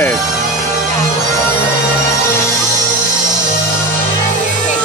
said.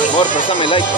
Amor, pásame like.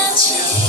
Ya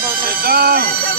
Sedão!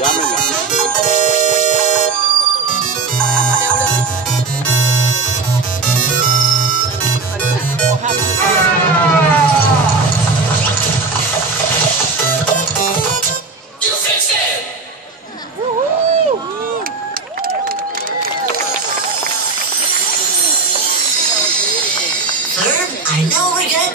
Llámenla.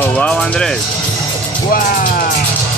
wow, wow Andrés. Wow.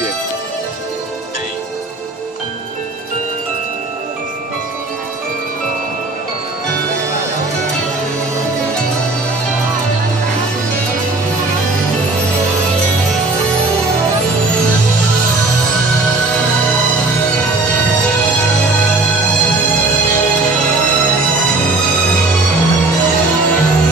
对。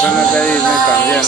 Canciones de Disney también, ¿no?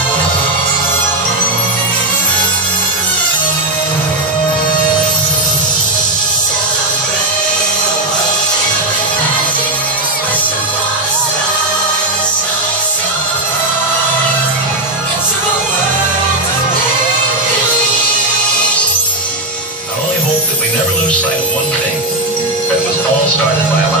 started by a